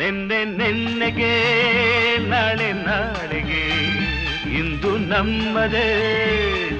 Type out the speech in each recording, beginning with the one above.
ನಿನ್ನೆ ನಿನ್ನೆಗೆ ನಾಳೆ ನಾಳೆಗೆ. ಇಂದು ನಮ್ಮದೇ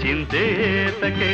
ಚಿಂತೆ ತಕೆ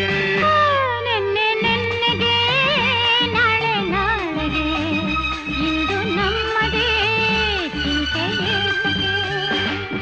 ನೆನ್ನೆ ನೆನ್ನೆಗೆ ನಾಳೆ ನಾಳೆಗೆ. ಇಂದು ನಮ್ಮದೇ ಚಿಂತೆ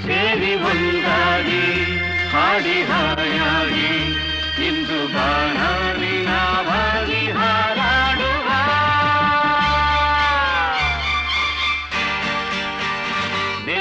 ಸೇರಿ ಒಂದಾಗಿ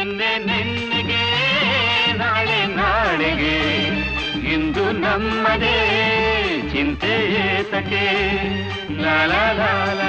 ನನ್ನೆ ನಿನ್ನಿಗೆ ನಾಳೆ ನಾಳೆಗೆ ಇಂದು ನಮ್ಮದೇ ಚಿಂತೆ ಏತಕ್ಕೆ ಲಾಲ ಲಾಲ